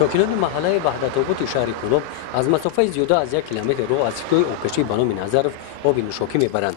сокинони маҳаллаи ваҳдатободи шаҳри кӯлоб аз масофаи зиёда аз як километр роҳ аз иштиҳои обкашӣ ба номи назаров оби нӯшокӣ мебаранд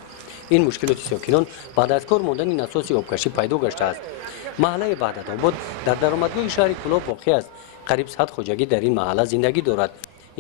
ин мушкилоти сокинон баъд аз кор мондани насоси обкашӣ пайдо гаштааст маҳаллаи ваҳдатобод дар даромадгоҳи шаҳри кӯлоб воқеъ аст қариб сад хоҷагӣ дар ин маҳалла зиндагӣ дорад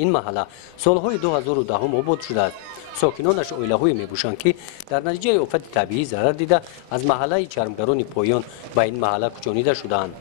ин маҳалла солҳои 2010 обод шудааст сокинонаш оилаҳое мебошанд ки дар натиҷаи офати табиӣ зарар дида аз маҳаллаи чармгарони поён ба ин маҳалла кӯчонида шудаанд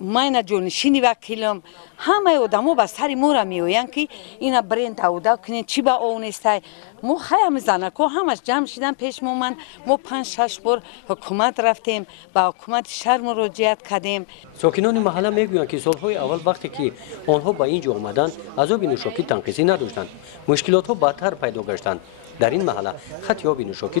майна ҷонишини вакилам ҳамаи одамо ба сари моро меоянд ки ина бирен давуда кунед чи ба онестай мо ҳаями занако ҳамаш ҷамъ шидан пеш моман мо панҷ шаш бор ҳукумат рафтем ба ҳукумати шаҳр муроҷиат кардем. Сокинони маҳалла мегӯянд ки солҳои аввал вақте ки онҳо ба ин ҷо омаданд азоби нӯшокӣ танқисӣ надоштанд мушкилотҳо бадтар пайдо гаштанд дар ин маҳалла хати оби нӯшокӣ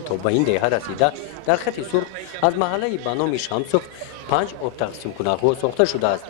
то ба ин деҳа расида дар хати сурх аз маҳаллаи ба номи шамсов панҷ обтақсимкунакҳо сохта шудааст.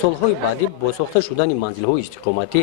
Солҳои баъдӣ бо сохта шудани манзилҳои истиқоматӣ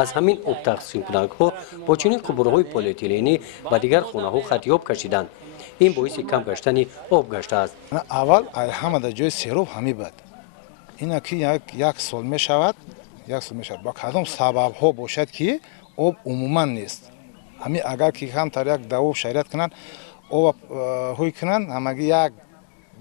аз ҳамин обтақсимкунакҳо бо чунин қубурҳои полиэтиленӣ ба дигар хонаҳо хати об кашиданд. Ин боиси кам гаштани об гаштааст. Аввал ҳамада ҷои сероб ҳами бад. Ина ки як сол мешавад як сол мешавад. Ба кадом сабабҳо бошад ки об умуман нест ҳами агар ки камтар як давоб шариат кунанд об ҳӯй кунанд ҳамаги як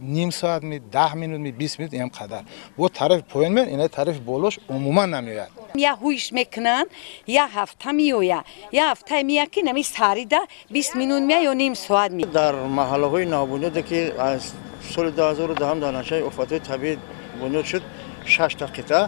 ним соат ми даҳ минут ми бист минут ин қадар. Бо тарафи поён меяд ина тарафи болош умуман намеояд. Я ҳӯйш мекунанд як ҳафта меоя як ҳафтае мея ки нами сарида бист минут мея ё ним соат ме дар маҳаллаҳои навбунёде ки аз соли дуҳазору дуҳам дар натиҷаи офатҳои табиӣ бунёд шуд шашта қита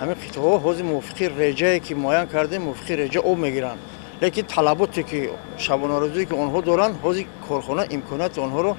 ҳамин қитаҳо ҳозир мувофиқи реҷае ки муайян кардем мувофиқи реҷа об мегиранд лекин талаботе ки шабонарӯзие ки онҳо доранд ҳозир корхона имконияти онҳоро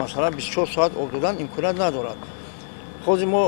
масалан бистчор соат об додан имконият надорад. Ҳозир мо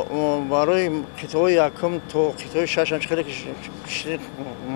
барои қитъаҳои якум то қитъаҳои шашам хеле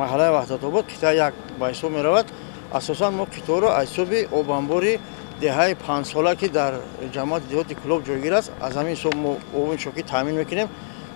маҳаллаи ваҳдатобод қитъаи як ба ҳисоб меравад асосан мо қитъаҳоро аз ҳисоби обанбори деҳаи панҷсола ки дар ҷамоати деҳоти кӯлоб ҷойгир аст аз ҳамин ҳисоб мо оби шокӣ таъмин мекунем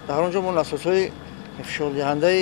дар он ҷо мо насосҳои фишордиҳандаи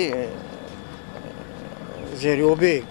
зериёбӣ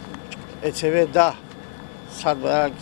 эцв даҳ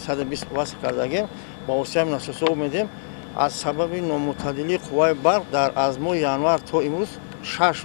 саду бист васл кардагем ба воситаи насосҳо умедем аз сабаби номутадилии қувваи барқ дар аз моҳи январ то имрӯз шаш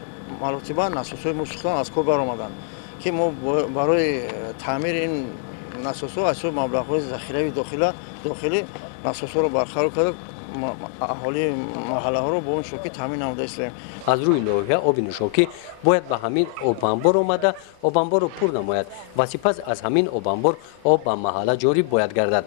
маротиба насосҳои мо сӯхтан аз кор баромаданд ки мо барои таъмири ин насосҳо аз ҳисоби маблағҳои захирави дохилӣ насосҳоро барқарор карда аҳолии маҳаллаҳоро бо нӯшокӣ таъмин намуда истоем аз рӯи лоиҳа оби нӯшокӣ бояд ба ҳамин обанбор омада обанборро пур намояд. Ва сипас аз ҳамин обанбор об ба маҳалла ҷорӣ бояд гардад.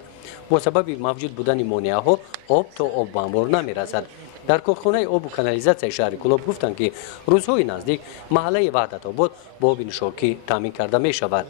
Бо сабаби мавҷуд будани монеаҳо об то обанбор намерасад. Дар корхонаи обу канализатсияи шаҳри кӯлоб гуфтанд ки рӯзҳои наздик маҳаллаи ваҳдатобод бо оби нӯшокӣ таъмин карда мешавад.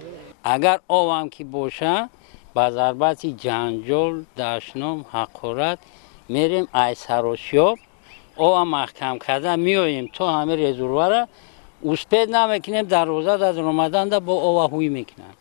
Агар обам ки боша ба зарбати ҷанҷол дашном ҳақорат мерем ай сарошёб ова маҳкам карда меоем то ҳама резурвара успед намекунем дарвоза дадр омаданда бо ова ҳуй мекунанд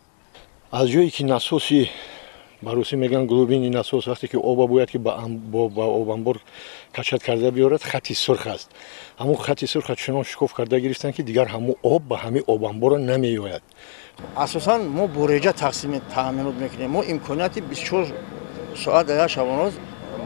аз ҷое ки насоси баруси мегӯянд глубини насос вақте ки оба бояд ки ба обанбор качад карда биёрад хати сурх аст. Ҳамун хати сурха чунон шукоф карда гирифтанд ки дигар ҳамун об ба ҳамин обанбора намеояд асосан мо бо реҷа тақсими таъминот мекунем. Мо имконияти бисчор соат дар як шабонарӯз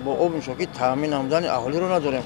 бо оби нӯшокӣ таъмин намудани аҳолиро надорем.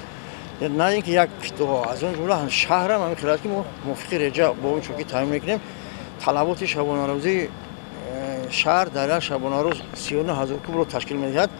На ин ки як қитоа аз он ҷумла шаҳрам ҳамин хелат ки мо мувофиқи реҷа бо оби нӯшокӣ таъмин мекунем. Талаботи шабонарӯзии э, шаҳр дар як шабонарӯз сиёну ҳазор кубро ташкил медиҳад.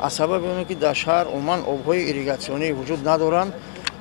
Аз сабаби оне ки дар шаҳр умуман обҳои ирригатсионӣ вуҷуд надоранд.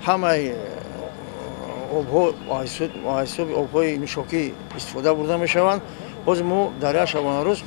Ҳамаи э, обҳо ҳисоби обҳои нӯшокӣ истифода бурда мешаванд. Ҳозир мо дар як шабонарӯз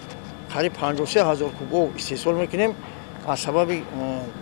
қариб панҷосе ҳазор куб об истеҳсол мекунем аз сабаби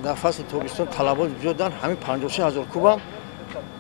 дар фасли тобистон талабот зиёдан ҳамин панҷосе ҳазор кубам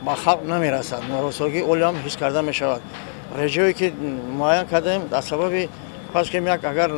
ба халқ намерасад. Норасогии олиам ҳис карда мешавад. Реҷаое ки муайян кардаем аз сабаби фарз кунем як агар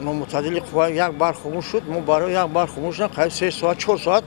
номутадили қувва як бар хомӯш шуд мо барои як бар хомӯш шудан қариб се соат чор соат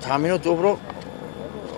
таъминоти обро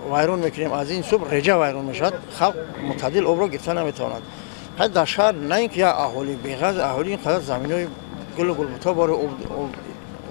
вайрон мекунем. Аз ин ҳисоб реҷа вайрон мешавад. Халқ мутадил обро гирифта наметавонад. Дар шаҳр на ин ки як аҳоли беғаз аҳоли ин қадар заминои гулу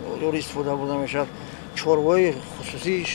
гулбуто барои ёр истифода бурда мешавад чорвои хусусӣ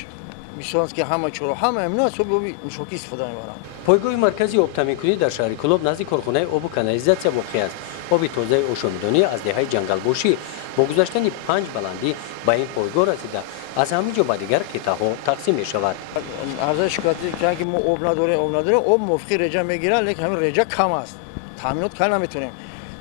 бисёранд ки ҳама чоро ҳама амина ҳособи оби нӯшокӣ истифода мебаранд пойгоҳи маркази обтаъминкунӣ дар шаҳри кӯлоб назди корхонаи обу канализатсия воқеъ аст оби тозаи ошомидонӣ аз деҳаи ҷангалбошӣ бо гузаштани панҷ баландӣ ба ин пойгоҳ расида аз ҳама ҷо ба дигар қитъаҳо тақсим мешавад арза шикоятӣ карданд ки мо об надорем об надорем об мувофиқи реҷа мегирад лекин ҳамин реҷа кам аст таъминот кар наметонем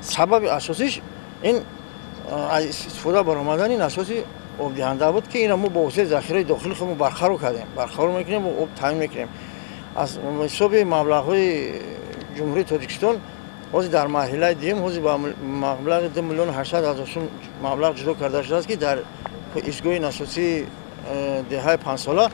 сабаби асосиш ин аз истифода баромадан ин асоси обдиҳанда буд ки ина мо бо воситаи захираи дохили худмон барқарор кардем. Барқарор мекунем об таъмин мекунем. Аз ҳисоби маблағҳои ҷумҳурии тоҷикистон ҳозир дар марҳилаи дуюм ҳозир ба маблағи ду миллион ҳаштсад ҳазор сум маблағ ҷудо карда шудааст ки дар изгоҳи насосии деҳаи панҷсола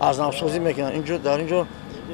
аз навсозӣ мекунанд. Инҷо дар инҷо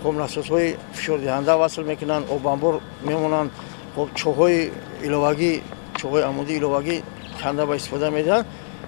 хоб насосҳои фишордиҳанда васл мекунанд обанбор мемонанд. Хоб чоҳҳои иловагӣ чоҳҳои амудии иловагӣ канда ба истифода медиҳанд.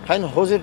Ҳайн ҳозир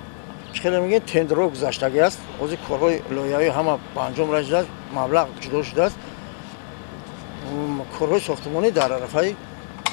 чӣ хеле мегӯем тендерҳо гузаштагӣ аст ҳозир корҳои лоиҳави ҳама ба анҷом расидааст маблағ ҷудо шудааст корҳои сохтмонӣ дар арафаи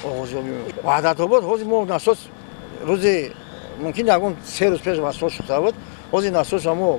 оғозёбӣ ваҳдатобод ҳозир мо насос рӯзи мумкин ягон се рӯз пеш васол сӯхта буд ҳозир насосро мо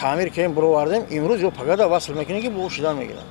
таъмир кардем бировардем имрӯз ё пагада васл мекунем ки бо шидан мегирад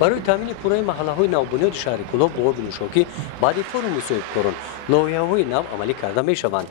барои таъмини пурраи маҳаллаҳои навбунёди шаҳри кӯлоб бо оби нӯшокӣ баъди форуми соҳибкорон лоиҳаҳои нав амалӣ карда мешаванд.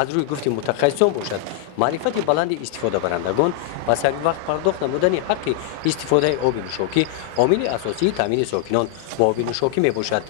Аз рӯи гуфти мутахассисон бошад. Маърифати баланди истифодабарандагон ба саривақт пардохт намудани ҳаққи истифодаи оби нӯшокӣ омили асосии таъмини сокинон бо оби нӯшокӣ мебошад.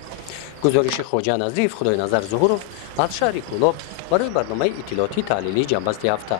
Гузориши хоҷа назиф худоиназар зуҳуров аз шаҳри кӯлоб барои барномаи иттилоотии таҳлилии ҷанбасти ҳафта